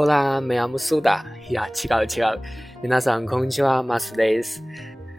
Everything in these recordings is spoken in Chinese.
欧拉梅亚姆苏达呀，七高七高，皆さんこんにちは、マスです。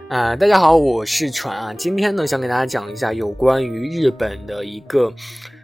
啊，大家好，我是船啊。今天呢，想给大家讲一下有关于日本的一个，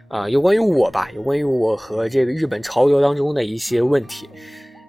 啊，有关于我吧，有关于我和这个日本潮流当中的一些问题。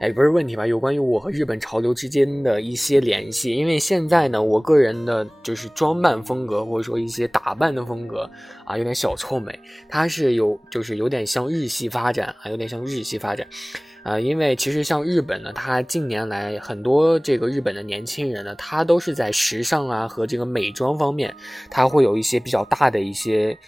哎，不是问题吧？有关于我和日本潮流之间的一些联系。因为现在呢，我个人的就是装扮风格，或者说一些打扮的风格啊，有点小臭美。它是有，就是有点向日系发展啊，有点向日系发展啊。 啊因为其实像日本呢，它近年来很多这个日本的年轻人呢，他都是在时尚啊和这个美妆方面，他会有一些比较大的一些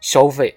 消费。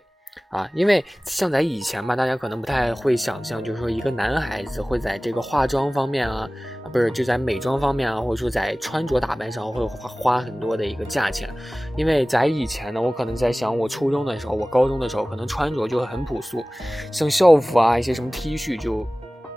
啊，因为像在以前吧，大家可能不太会想象，就是说一个男孩子会在这个化妆方面啊，不是就在美妆方面啊，或者说在穿着打扮上会花花很多的一个价钱。因为在以前呢，我可能在想，我初中的时候，我高中的时候，可能穿着就很朴素，像校服啊，一些什么 T 恤就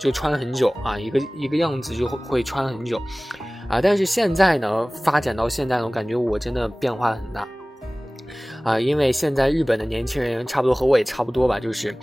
就穿很久啊，一个一个样子就会会穿很久啊。但是现在呢，发展到现在呢，我感觉我真的变化很大。啊，因为现在日本的年轻人差不多和我也差不多吧，就是，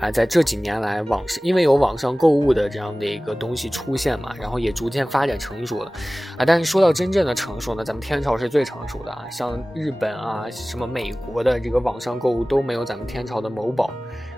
啊，在这几年来网上，因为有网上购物的这样的一个东西出现嘛，然后也逐渐发展成熟了，啊，但是说到真正的成熟呢，咱们天朝是最成熟的啊，像日本啊，什么美国的这个网上购物都没有咱们天朝的某宝，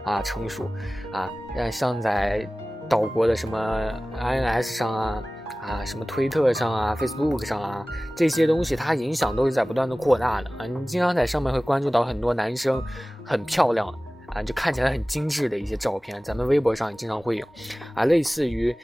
啊成熟，啊，像在岛国的什么 INS 上啊。啊，什么推特上啊，Facebook 上啊，这些东西它影响都是在不断的扩大的啊。你经常在上面会关注到很多男生很漂亮啊，就看起来很精致的一些照片。咱们微博上也经常会有啊，类似于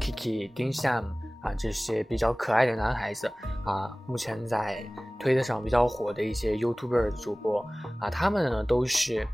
Kiki、丁香啊这些比较可爱的男孩子啊，目前在推特上比较火的一些 YouTuber 主播啊，他们呢都是。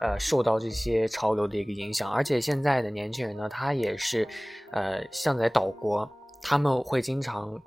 呃，受到这些潮流的一个影响，而且现在的年轻人呢，他也是，呃，像在岛国，他们会经常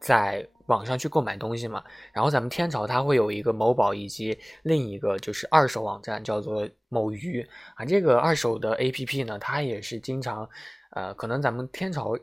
在网上去购买东西嘛。然后咱们天朝它会有一个某宝，以及另一个就是二手网站，叫做某鱼啊。这个二手的 APP 呢，它也是经常，呃，可能咱们天朝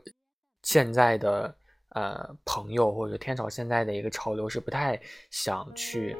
现在的呃朋友或者天朝现在的一个潮流是不太想去。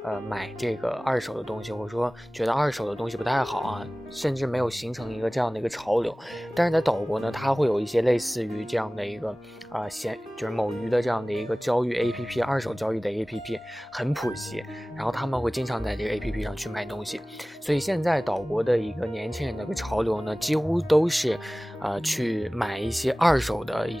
呃，买这个二手的东西，或者说觉得二手的东西不太好啊，甚至没有形成一个这样的一个潮流。但是在岛国呢，它会有一些类似于这样的一个啊，闲就是某鱼的这样的一个交易 APP，二手交易的 APP 很普及，然后他们会经常在这个 APP 上去买东西。所以现在岛国的一个年轻人的一个潮流呢，几乎都是呃去买一些二手的一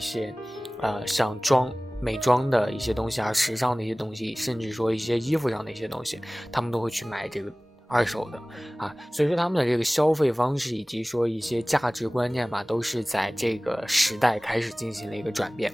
些呃像装。美妆的一些东西啊，时尚的一些东西，甚至说一些衣服上的一些东西，他们都会去买这个二手的啊。所以说他们的这个消费方式以及说一些价值观念嘛，都是在这个时代开始进行了一个转变。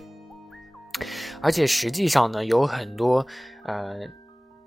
而且实际上呢，有很多呃，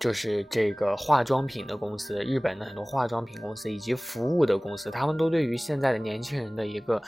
就是这个化妆品的公司，日本的很多化妆品公司以及服务的公司，他们都对于现在的年轻人的一个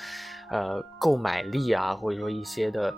呃购买力啊，或者说一些的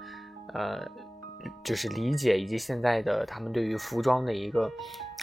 呃。就是理解以及现在的他们对于服装的一个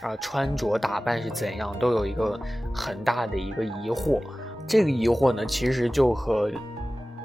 啊穿着打扮是怎样，都有一个很大的一个疑惑。这个疑惑呢，其实就和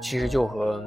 其实就和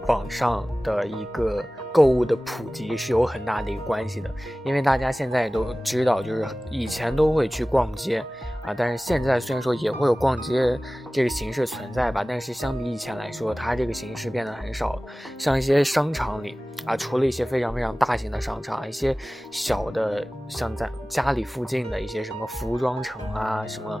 网上的一个购物的普及是有很大的一个关系的。因为大家现在都知道，就是以前都会去逛街啊，但是现在虽然说也会有逛街这个形式存在吧，但是相比以前来说，它这个形式变得很少了。像一些商场里。啊，除了一些非常非常大型的商场，一些小的，像在家里附近的一些什么服装城啊，什么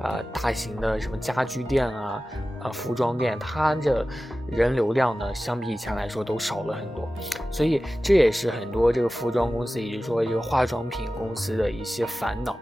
呃大型的什么家居店啊，啊服装店，它的人流量呢，相比以前来说都少了很多，所以这也是很多这个服装公司，也就是说一个化妆品公司的一些烦恼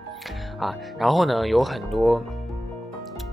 啊。然后呢，有很多。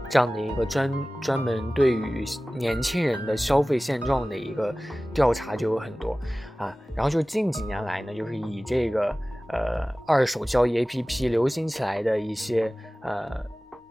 这样的一个专专门对于年轻人的消费现状的一个调查就有很多啊，然后就近几年来呢，就是以这个呃二手交易 APP 流行起来的一些呃。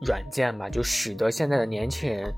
软件吧，就使得现在的年轻人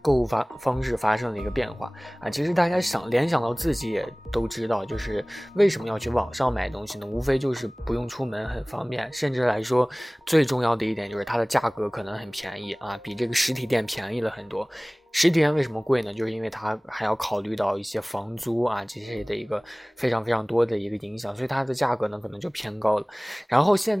购物方方式发生了一个变化啊。其实大家想联想到自己也都知道，就是为什么要去网上买东西呢？无非就是不用出门，很方便。甚至来说，最重要的一点就是它的价格可能很便宜啊，比这个实体店便宜了很多。实体店为什么贵呢？就是因为它还要考虑到一些房租啊这些的一个非常非常多的一个影响，所以它的价格呢可能就偏高了。然后现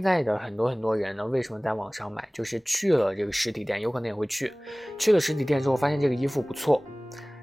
在的很多很多人呢，为什么在网上买？就是去了这个实体店，有可能也会去，去了实体店之后发现这个衣服不错，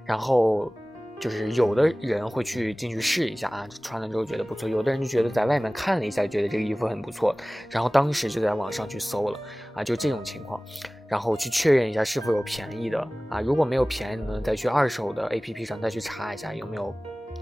然后。就是有的人会去进去试一下啊，穿了之后觉得不错；有的人就觉得在外面看了一下，觉得这个衣服很不错，然后当时就在网上去搜了啊，就这种情况，然后去确认一下是否有便宜的啊，如果没有便宜的呢，再去二手的 APP 上再去查一下有没有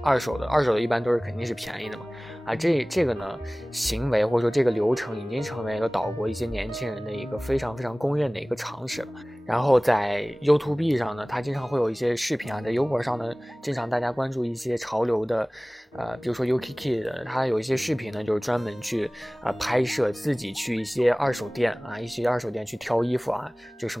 二手的，二手的一般都是肯定是便宜的嘛啊，这这个呢行为或者说这个流程已经成为了岛国一些年轻人的一个非常非常公认的一个常识了。然后在 YouTube 上呢，它经常会有一些视频啊，在油管上呢，经常大家关注一些潮流的，呃，比如说 UKK 的，它有一些视频呢，就是专门去啊拍摄自己去一些二手店啊，一些二手店去挑衣服啊，就什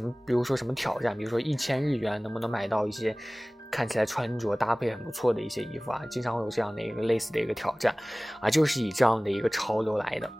么，比如说什么挑战，比如说一千日元能不能买到一些看起来穿着搭配很不错的一些衣服啊，经常会有这样的一个类似的一个挑战，啊，就是以这样的一个潮流来的。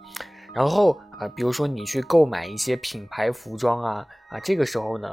然后啊，比如说你去购买一些品牌服装啊啊，这个时候呢，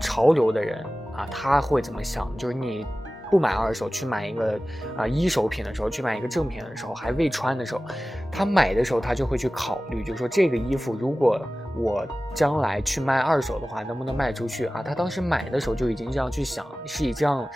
潮流的人啊，他会怎么想？就是你不买二手，去买一个啊一手品的时候，去买一个正品的时候，还未穿的时候，他买的时候他就会去考虑，就是说这个衣服如果我将来去卖二手的话，能不能卖出去啊？他当时买的时候就已经这样去想，是以这样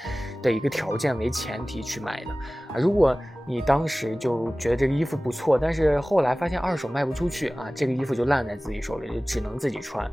的一个条件为前提去买的啊。如果你当时就觉得这个衣服不错，但是后来发现二手卖不出去啊，这个衣服就烂在自己手里，就只能自己穿，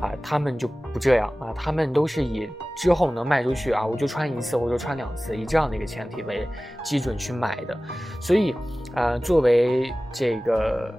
啊，他们就不这样啊，他们都是以之后能卖出去啊，我就穿一次，我就穿两次，以这样的一个前提为基准去买的，所以，呃，作为这个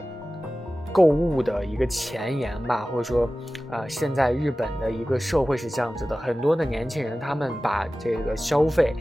购物的一个前沿吧，或者说，呃，现在日本的一个社会是这样子的，很多的年轻人他们把这个消费。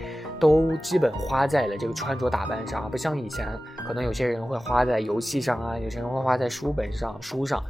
都基本花在了这个穿着打扮上，不像以前，可能有些人会花在游戏上啊，有些人会花在书本上、书上，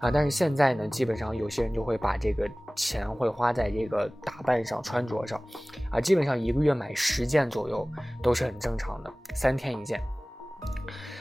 啊，但是现在呢，基本上有些人就会把这个钱会花在这个打扮上、穿着上，啊，基本上一个月买十件左右都是很正常的，三天一件，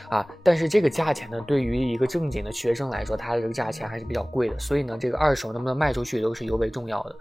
啊，但是这个价钱呢，对于一个正经的学生来说，它的这个价钱还是比较贵的，所以呢，这个二手能不能卖出去都是尤为重要的，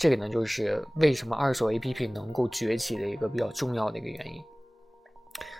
这个呢，就是为什么二手 APP 能够崛起的一个比较重要的一个原因。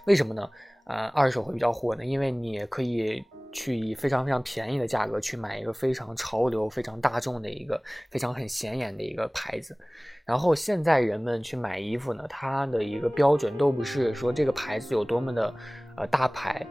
为什么呢？呃，二手会比较火呢？因为你可以去以非常非常便宜的价格去买一个非常潮流、非常大众的一个非常很显眼的一个牌子。然后现在人们去买衣服呢，它的一个标准都不是说这个牌子有多么的呃大牌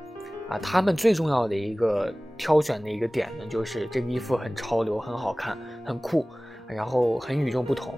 啊，他们最重要的一个挑选的一个点呢，就是这个衣服很潮流、很好看、很酷。然后很与众不同，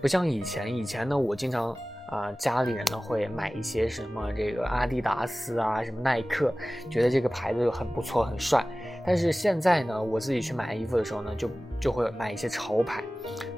不像以前。以前呢，我经常啊，家里人呢会买一些什么这个阿迪达斯啊，什么耐克，觉得这个牌子很不错，很帅。但是现在呢，我自己去买衣服的时候呢，就就会买一些潮牌，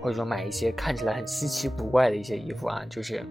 或者说买一些看起来很稀奇古怪的一些衣服啊，就是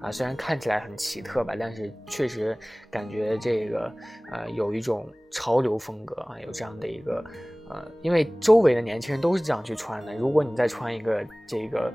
啊，虽然看起来很奇特吧，但是确实感觉这个呃有一种潮流风格啊，有这样的一个。呃，因为周围的年轻人都是这样去穿的。如果你再穿一个这个，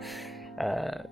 呃，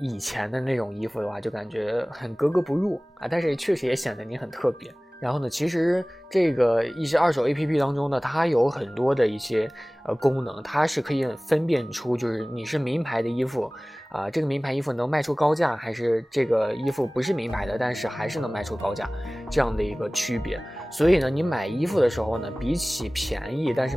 以前的那种衣服的话，就感觉很格格不入啊。但是确实也显得你很特别。然后呢，其实这个一些二手 APP 当中呢，它有很多的一些呃功能，它是可以分辨出就是你是名牌的衣服啊，这个名牌衣服能卖出高价，还是这个衣服不是名牌的，但是还是能卖出高价这样的一个区别。所以呢，你买衣服的时候呢，比起便宜但是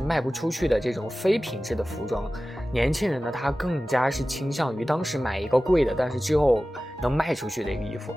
卖不出去的这种非品质的服装，年轻人呢他更加是倾向于当时买一个贵的，但是之后能卖出去的一个衣服。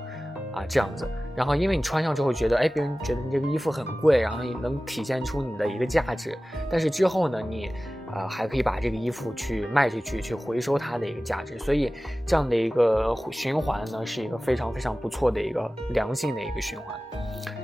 啊，这样子，然后因为你穿上之后觉得，哎，别人觉得你这个衣服很贵，然后能体现出你的一个价值，但是之后呢，你，啊，还可以把这个衣服去卖出去，去回收它的一个价值，所以这样的一个循环呢，是一个非常非常不错的一个良性的一个循环，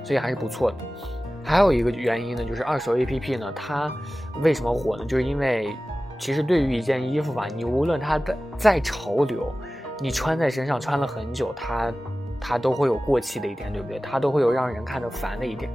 所以还是不错的。还有一个原因呢，就是二手 APP 呢，它为什么火呢？就是因为其实对于一件衣服吧，你无论它再再潮流，你穿在身上穿了很久，它。它都会有过期的一天，对不对？它都会有让人看着烦的一点，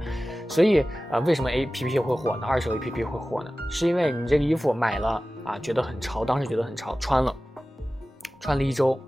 所以啊，为什么 A P P 会火呢？二手 A P P 会火呢？是因为你这个衣服买了啊，觉得很潮，当时觉得很潮，穿了，穿了一周，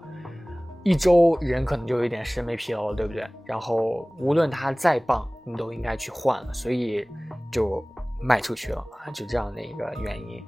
一周人可能就有点审美疲劳了，对不对？然后无论它再棒，你都应该去换了，所以就卖出去了啊，就这样的一个原因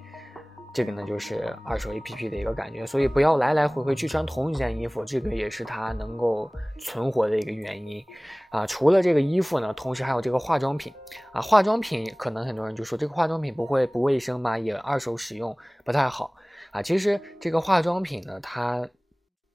这个呢就是二手 A P P 的一个感觉，所以不要来来回回去穿同一件衣服，这个也是它能够存活的一个原因啊。除了这个衣服呢，同时还有这个化妆品啊，化妆品可能很多人就说这个化妆品不会不卫生吗？也二手使用不太好啊。其实这个化妆品呢，它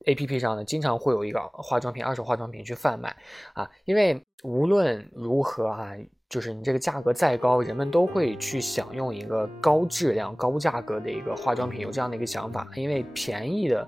A P P 上呢经常会有一个化妆品二手化妆品去贩卖啊，因为无论如何啊。就是你这个价格再高，人们都会去享用一个高质量、高价格的一个化妆品，有这样的一个想法。因为便宜的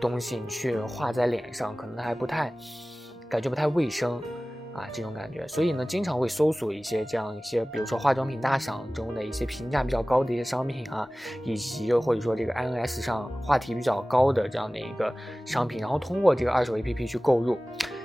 东西你去画在脸上，可能还不太感觉不太卫生啊，这种感觉。所以呢，经常会搜索一些这样一些，比如说化妆品大赏中的一些评价比较高的一些商品啊，以及或者说这个 INS 上话题比较高的这样的一个商品，然后通过这个二手 APP 去购入。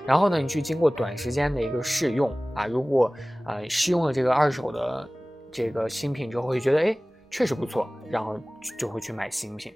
然后呢，你去经过短时间的一个试用啊，如果啊试用了这个二手的这个新品之后，会觉得哎确实不错，然后就会去买新品，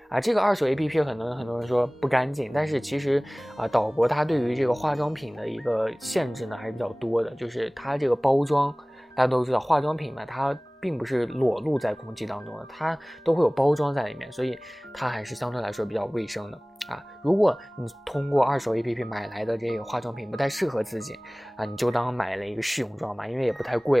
啊，这个二手 A P P 可能很多人说不干净，但是其实啊岛国它对于这个化妆品的一个限制呢还是比较多的，就是它这个包装，大家都知道化妆品嘛，它并不是裸露在空气当中的，它都会有包装在里面，所以它还是相对来说比较卫生的。啊，如果你通过二手 A P P 买来的这个化妆品不太适合自己，啊，你就当买了一个试用装嘛，因为也不太贵，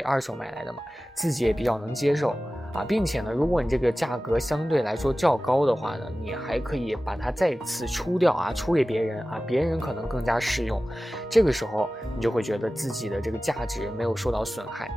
二手买来的嘛，自己也比较能接受。啊，并且呢，如果你这个价格相对来说较高的话呢，你还可以把它再次出掉啊，出给别人啊，别人可能更加适用，这个时候你就会觉得自己的这个价值没有受到损害，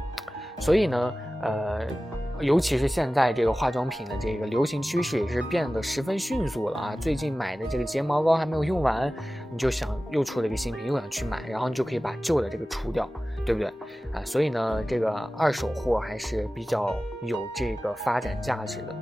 所以呢，呃。尤其是现在这个化妆品的这个流行趋势也是变得十分迅速了啊！最近买的这个睫毛膏还没有用完，你就想又出了一个新品，又想去买，然后你就可以把旧的这个出掉，对不对啊？所以呢，这个二手货还是比较有这个发展价值的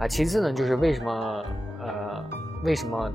啊。其次呢，就是为什么呃，为什么？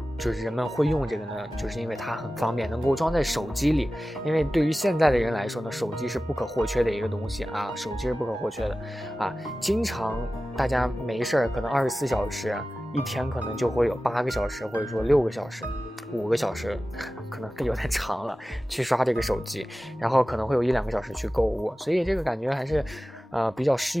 就是人们会用这个呢，就是因为它很方便，能够装在手机里。因为对于现在的人来说呢，手机是不可或缺的一个东西啊，手机是不可或缺的啊。经常大家没事儿，可能二十四小时，一天可能就会有八个小时，或者说六个小时、五个小时，可能有点长了，去刷这个手机，然后可能会有一两个小时去购物，所以这个感觉还是，呃，比较适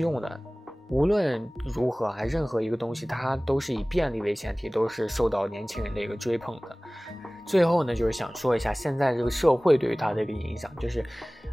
用的。无论如何啊，任何一个东西它都是以便利为前提，都是受到年轻人的一个追捧的。最后呢，就是想说一下现在这个社会对于它的一个影响，就是，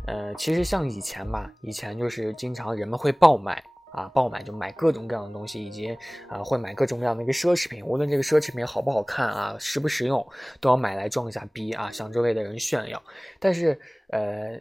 呃，其实像以前吧，以前就是经常人们会爆买啊，爆买就买各种各样的东西，以及啊会买各种各样的一个奢侈品，无论这个奢侈品好不好看啊，实不实用，都要买来装一下逼啊，向周围的人炫耀。但是呃。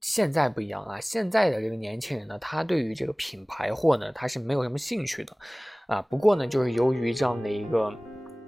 现在不一样啊！现在的这个年轻人呢，他对于这个品牌货呢，他是没有什么兴趣的，啊，不过呢，就是由于这样的一个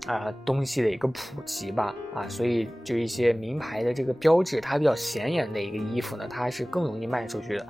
啊东西的一个普及吧，啊，所以就一些名牌的这个标志，它比较显眼的一个衣服呢，它是更容易卖出去的，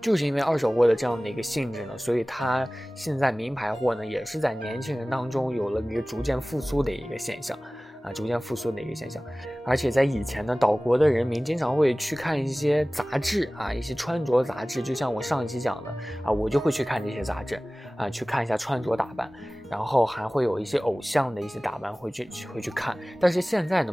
就是因为二手货的这样的一个性质呢，所以它现在名牌货呢，也是在年轻人当中有了一个逐渐复苏的一个现象。啊，逐渐复苏的一个现象，而且在以前呢，岛国的人民经常会去看一些杂志啊，一些穿着杂志，就像我上一期讲的啊，我就会去看这些杂志啊，去看一下穿着打扮，然后还会有一些偶像的一些打扮会去会去看。但是现在呢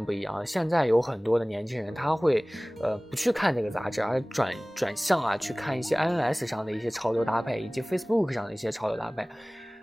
不一样，现在有很多的年轻人他会呃不去看这个杂志，而转转向啊去看一些 INS 上的一些潮流搭配，以及 Facebook 上的一些潮流搭配，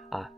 啊，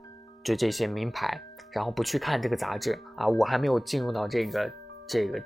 就这些名牌。然后不去看这个杂志啊，我还没有进入到这个这个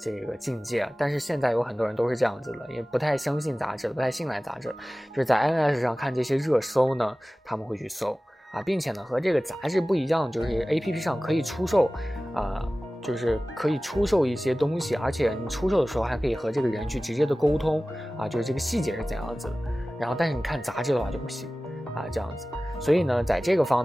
这个境界。但是现在有很多人都是这样子的，也不太相信杂志，不太信赖杂志，就是在 NS 上看这些热搜呢，他们会去搜啊，并且呢和这个杂志不一样，就是 APP 上可以出售啊，就是可以出售一些东西，而且你出售的时候还可以和这个人去直接的沟通啊，就是这个细节是怎样子的。然后但是你看杂志的话就不行啊，这样子。所以呢，在这个方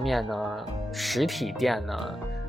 面呢，实体店呢，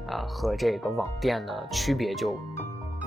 啊和这个网店呢区别就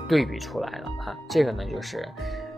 对比出来了哈。这个呢就是，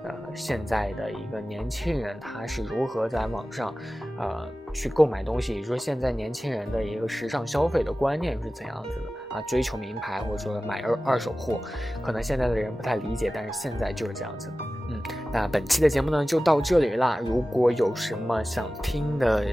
呃，现在的一个年轻人他是如何在网上，呃去购买东西，也就是说现在年轻人的一个时尚消费的观念是怎样子的啊？追求名牌或者说买二二手货，可能现在的人不太理解，但是现在就是这样子。嗯，那本期的节目呢就到这里啦。如果有什么想听的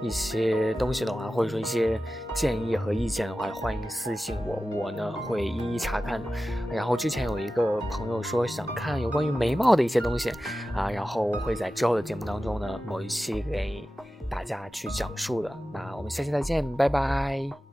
一些东西的话，或者说一些建议和意见的话，欢迎私信我，我呢会一一查看的。然后之前有一个朋友说想看有关于眉毛的一些东西啊，然后我会在之后的节目当中呢某一期给大家去讲述的。那我们下期再见，拜拜。